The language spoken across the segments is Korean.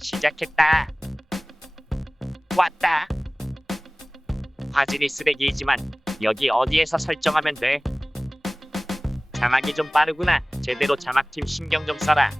시작했다. 왔다. 화질이 쓰레기이지만 여기 어디에서 설정하면 돼? 자막이 좀 빠르구나. 제대로 자막팀 신경 좀 써라.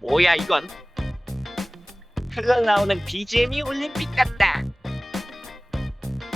뭐야 이건? 흘러나오는 BGM이 올림픽 같다.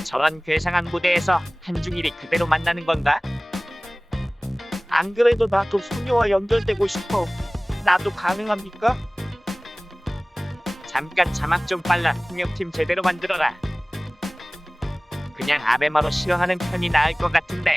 저런 괴상한 무대에서 한중일이 그대로 만나는 건가? 안 그래도 나도 소녀와 연결되고 싶어. 나도 가능합니까? 잠깐 자막 좀 빨라. 통역팀 제대로 만들어라. 그냥 아베마로 실어하는 편이 나을 것 같은데.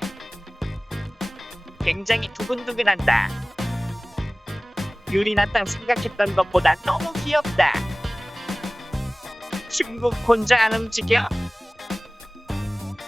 굉장히 두근두근한다. 유리나 땅 생각했던 것보다 너무 귀엽다. 중국 혼자 안 움직여.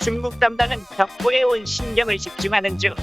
중국 담당은 벽보에 온 신경을 집중하는 중.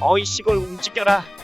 어이 시골 움직여라.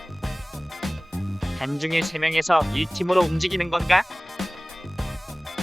한중일 3명에서 1팀으로 움직이는 건가?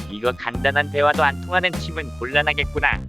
이거 간단한 대화도 안 통하는 팀은 곤란하겠구나.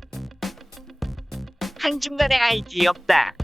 한중간의 아이 귀엽다.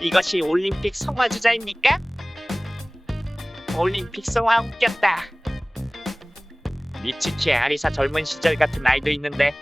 이것이 올림픽 성화 주자입니까? 올림픽 성화 웃겼다. 미치키 아리사 젊은 시절 같은 아이도 있는데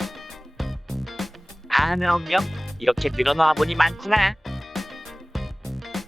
아는 명 이렇게 늘어놓아 보니 많구나.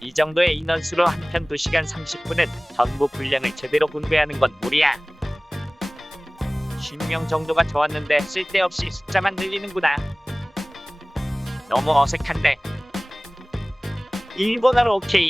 이 정도의 인원수로 한편 2시간 30분은 전부 분량을 제대로 분배하는 건 무리야. 50명 정도가 좋았는데 쓸데없이 숫자만 늘리는구나. 너무 어색한데. 일본어로 오케이.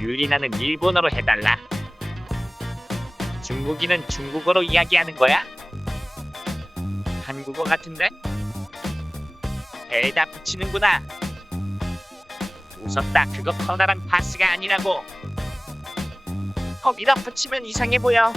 유리나는 일본어로 해달라. 중국인은 중국어로 이야기하는 거야? 한국어 같은데? 에다 붙이는구나. 웃었다. 그거 커다란 파스가 아니라고. 거기다 붙이면 이상해 보여.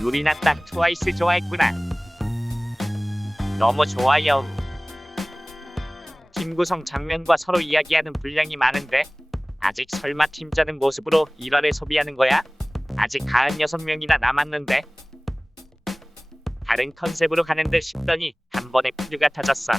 유리나 딱 트와이스 좋아했구나. 너무 좋아요. 팀 구성 장면과 서로 이야기하는 분량이 많은데 아직 설마 팀 짜는 모습으로 일화를 소비하는 거야? 아직 46명이나 남았는데 다른 컨셉으로 가는 듯 싶더니 단번에 푸드가 터졌어.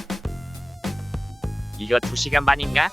이거 2시간 반인가?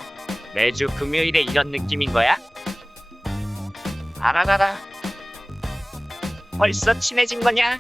매주 금요일에 이런 느낌인 거야? 알아라라. 벌써 친해진 거냐?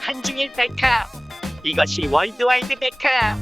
한중일 백합. 이것이 월드와이드 백합.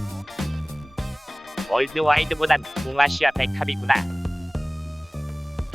월드와이드보단 동아시아 백합이구나.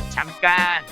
잠깐.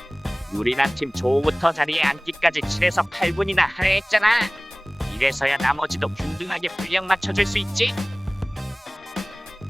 유리나 팀 조부터 자리에 앉기까지 7에서 8분이나 하려 했잖아. 이래서야 나머지도 균등하게 분량 맞춰줄 수 있지.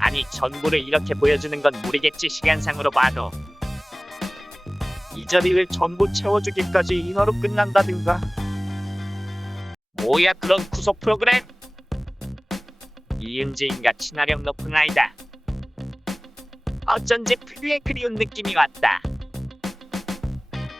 아니 전부를 이렇게 보여주는 건 무리겠지 시간상으로 봐도. 이 자리를 전부 채워주기까지 인화로 끝난다든가. 뭐야 그런 구속 프로그램? 이은재인가 친화력 높은 아이다. 어쩐지 필요에 그리운 느낌이 왔다.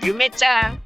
유매짱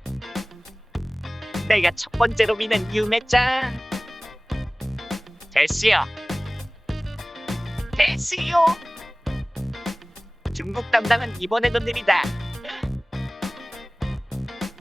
내가 첫 번째로 미는 유매짱 됐어요 됐어요. 중국 담당은 이번에도 느리다.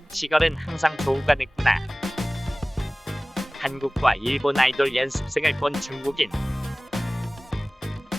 시걸은 항상 조우가 늦구나. 한국과 일본 아이돌 연습생을 본 중국인.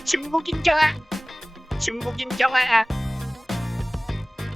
중국인 경아. 중국인 경아.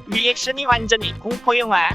리액션이 완전히 공포 영화.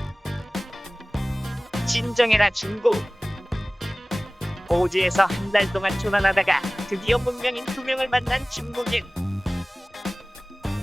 진정해라 중국. 오지에서 한 달 동안 조난하다가 드디어 문명인 두 명을 만난 중국인.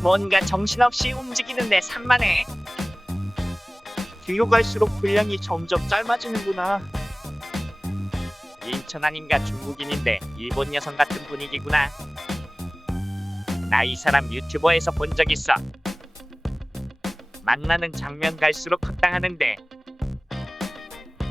뭔가 정신없이 움직이는데 산만해. 뒤로 갈수록 분량이 점점 짧아지는구나. 인천 아닌가 중국인인데 일본 여성 같은 분위기구나. 나 이 사람 유튜버에서 본 적 있어. 만나는 장면 갈수록 헛당하는데.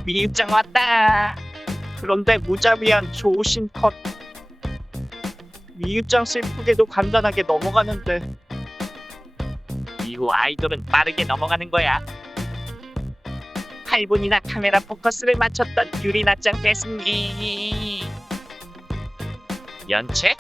미입장 왔다. 그런데 무자비한 좋으신 컷. 미입장 슬프게도 간단하게 넘어가는데 이후 아이돌은 빠르게 넘어가는 거야. 8분이나 카메라 포커스를 맞췄던 유리나짱 됐습니 연체?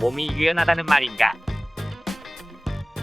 몸이 유연하다는 말인가?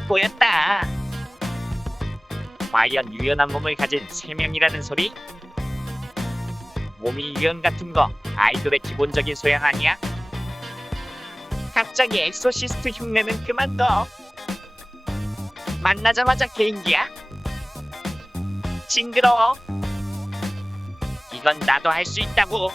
보였다. 과연 유연한 몸을 가진 3명이라는 소리? 유연 같은 거 아이돌의 기본적인 소양 아니야? 갑자기 엑소시스트 흉내는 그만 둬. 만나자마자 개인기야? 징그러워. 이건 나도 할 수 있다고.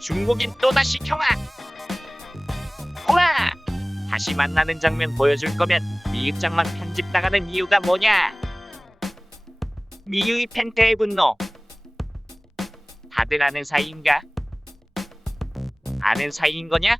중국인 또다시 경아. 홍아. 다시 만나는 장면 보여줄 거면 미유짱만 편집 나가는 이유가 뭐냐? 미유의 팬테의 분노. 다들 아는 사이인가? 아는 사이인 거냐?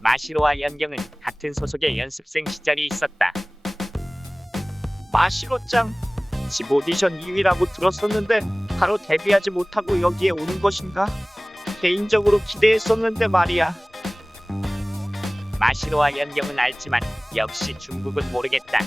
마시로와 연경은 같은 소속의 연습생 시절이 있었다. 마시로짱, 집 오디션 2위라고 들었었는데 바로 데뷔하지 못하고 여기에 오는 것인가? 개인적으로 기대했었는데 말이야. 마시로와 연경은 알지만 역시 중국은 모르겠다.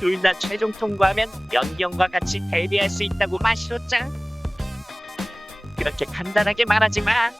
둘 다 최종 통과하면 연경과 같이 데뷔할 수 있다고 마시로짱. 그렇게 간단하게 말하지 마.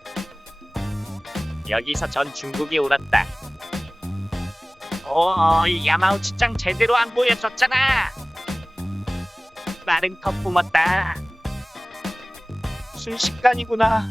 여기서 전 중국이 울었다. 어, 이 야마우치짱 제대로 안 보여줬잖아. 말은 더 뿜었다. 순식간이구나.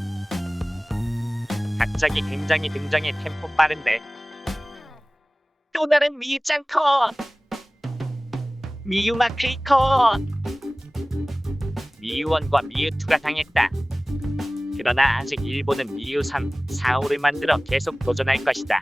갑자기 굉장히 등장해 템포 빠른데. 또 다른 미유짱 컷. 미유마크이 컷. 미유원과 미유투가 당했다. 그러나 아직 일본은 미유 3, 4, 5를 만들어 계속 도전할 것이다.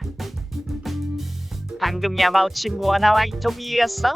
방금 야마우치 모아나와 이토 미유였어?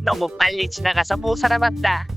너무 빨리 지나가서 못 살아봤다.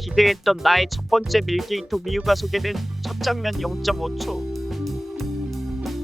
기대했던 나의 첫 번째 밀게이토 미유가 소개된 첫 장면 0.5초.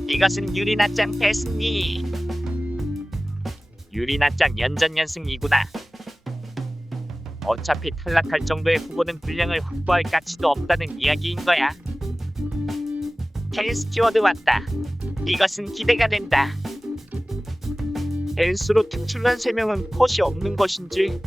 이것은 유리나짱 패스니. 유리나짱 연전연승이구나. 어차피 탈락할 정도의 후보는 분량을 확보할 가치도 없다는 이야기인 거야. 켄 스튜어드 왔다. 이것은 기대가 된다. 댄스로 특출난 세 명은 컷이 없는 것인지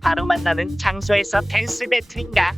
바로 만나는 장소에서 댄스 배틀인가?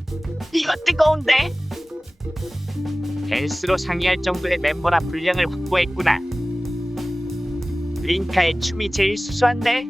이거 뜨거운데? 댄스로 상의할 정도의 멤버라 분량을 확보했구나. 링카의 춤이 제일 수수한데?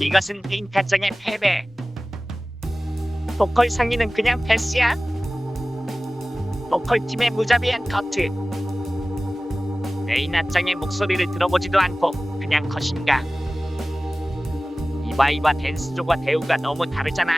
이것은 링카짱의 패배. 보컬 상의는 그냥 패스야. 보컬 팀의 무자비한 커트. 레이나짱의 목소리를 들어보지도 않고 그냥 컷인가. 이바이바 댄스조과 대우가 너무 다르잖아.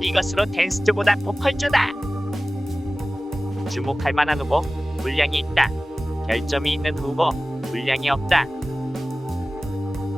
이것으로 댄스조보다 보컬조다. 주목할 만한 후보 물량이 있다. 결점이 있는 후보 물량이 없다.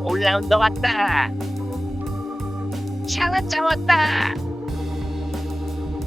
올라운더 왔다. 샤나짱 왔다.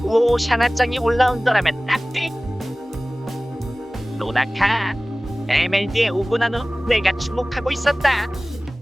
오 샤나짱이 올라운더라면 딱지. 노나카 MLD의 오브나노 내가 주목하고 있었다.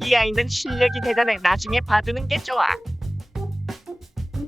이 아이는 실력이 대단해 나중에 봐두는 게 좋아.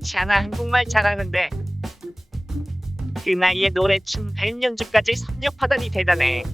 샤나 한국말 잘하는데 그 나이에 노래 춤 밴연주까지 섭렵하다니 대단해.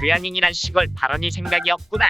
부야닝이란 시골 발언이 생각이 없구나.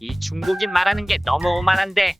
이 중국인 말하는 게 너무 오만한데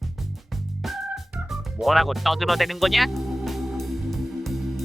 뭐라고 떠들어대는 거냐?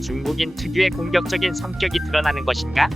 중국인 특유의 공격적인 성격이 드러나는 것인가?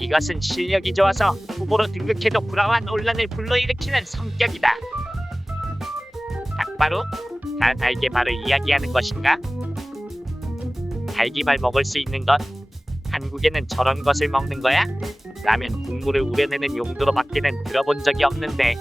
이것은 실력이 좋아서 후보로 등극해도 불화와 논란을 불러일으키는 성격이다. 닭바로? 다 달걀발을 이야기하는 것인가? 달기발 먹을 수 있는 것? 한국에는 저런 것을 먹는 거야? 라면 국물을 우려내는 용도로 밖에는 들어본 적이 없는데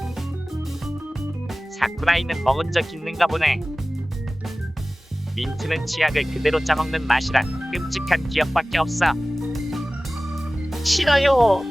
사쿠라이는 먹은 적 있는가 보네. 민트는 치약을 그대로 짜먹는 맛이라 끔찍한 기억밖에 없어. 싫어요.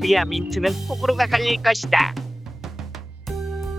그야 민트는 호불호가 갈릴 것이다.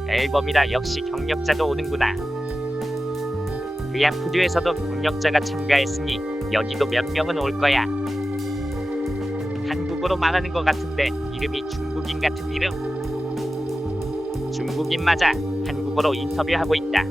앨범이라 역시 경력자도 오는구나. 그야 푸듀에서도 경력자가 참가했으니 여기도 몇 명은 올 거야. 한국어로 말하는 것 같은데 이름이 중국인 같은 이름. 중국인 맞아. 한국어로 인터뷰하고 있다.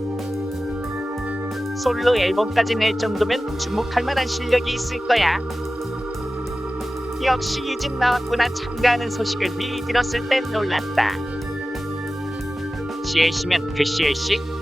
솔로 앨범까지 낼 정도면 주목할 만한 실력이 있을 거야. 역시 유진 나왔구나 참가하는 소식을 미리 들었을 땐 놀랐다. CLC면 그 CLC?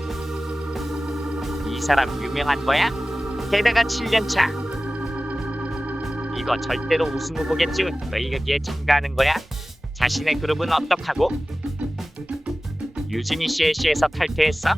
이 사람 유명한 거야? 게다가 7년 차. 이거 절대로 우승 후보겠지 왜 여기에 참가하는 거야? 자신의 그룹은 어떡하고? 유진이 CLC에서 탈퇴했어?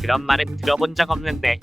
그런 말은 들어본 적 없는데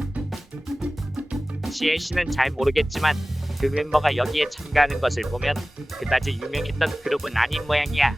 씨는 잘 모르겠지만 그 멤버가 여기에 참가하는 것을 보면 그다지 유명했던 그룹은 아닌 모양이야.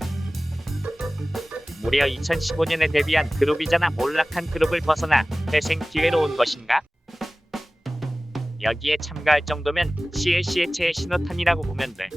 무려 2015년에 데뷔한 그룹이잖아 몰락한 그룹을 벗어나 회생 기회로 온 것인가? 여기에 참가할 정도면 CLC의 제 신호탄이라고 보면 돼.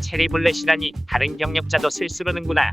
체리블렛이라니 다른 경력자도 쓸쓸하는구나.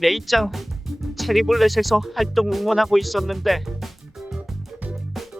내 입장 체리블렛에서 활동 응원하고 있었는데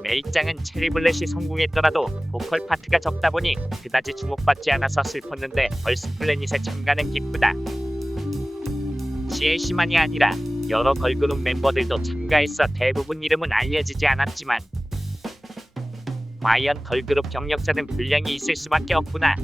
내 입장은 체리블렛이 성공했더라도 보컬 파트가 적다 보니 그다지 주목받지 않아서 슬펐는데 벌스 플래닛에 참가는 기쁘다. CLC만이 아니라 여러 걸그룹 멤버들도 참가했어 대부분 이름은 알려지지 않았지만 과연 걸그룹 경력자는 분량이 있을 수밖에 없구나.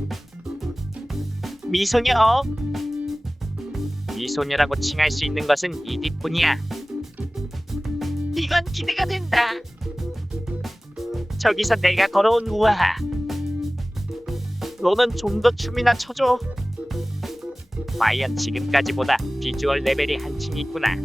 미소녀 미소녀라고 칭할 수 있는 것은 이디뿐이야. 이건 기대가 된다. 저기서 내가 걸어온 우아하. 너는 좀 더 춤이나 춰줘. 과연 지금까지보다 비주얼 레벨이 한층 있구나.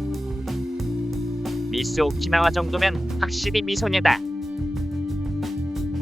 미스 오키나와 정도면 확실히 미소녀다.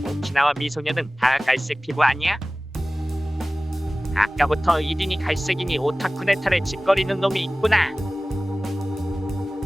오키나와 미소녀는 다 갈색 피부 아니야? 아까부터 이린이 갈색이니 오타쿠 네타를 짓거리는 놈이 있구나.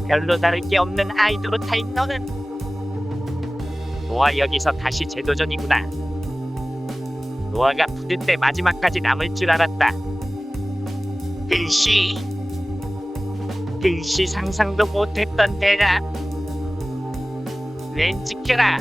별로 다를 게 없는 아이돌 타입 너는 노아 여기서 다시 재도전이구나. 노아가 부들 때 마지막까지 남을 줄 알았다. 근시 근시 상상도 못했던 대답. 렌즈 켜라.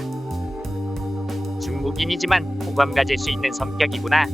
중국인이지만 호감 가질 수 있는 성격이구나.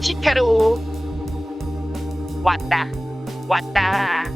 히카루. 왔다. 왔다.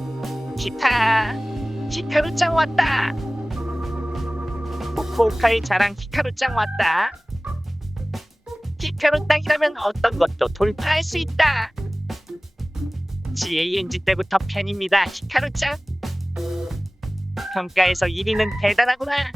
기타. 히카루짱 왔다. 포카의 자랑 히카루짱 왔다. 히카루 땅이라면 어떤 것도 돌파할 수 있다 GANG 때부터 팬입니다. 히카루짱 평가에서 1위는 대단하구나.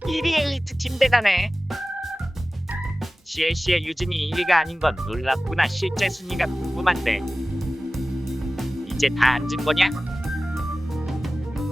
1위 엘리트 팀 대단해. CLC의 유진이 1위가 아닌 건 놀랍구나. 실제 순위가 궁금한데. 이제 다 앉은 거냐?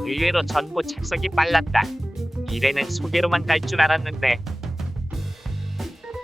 의외로 전부 착석이 빨랐다. 1회는 소개로만 갈 줄 알았는데.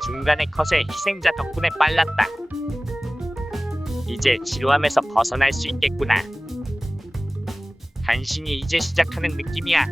중간에 컷의 희생자 덕분에 빨랐다 이제 지루함에서 벗어날 수 있겠구나 간신히 이제 시작하는 느낌이야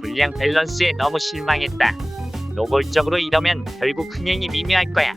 분량 밸런스에 너무 실망했다 노골적으로 이러면 결국 흥행이 미묘할 거야.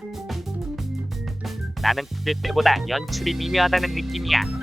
나는 그때 때보다 연출이 미묘하다는 느낌이야.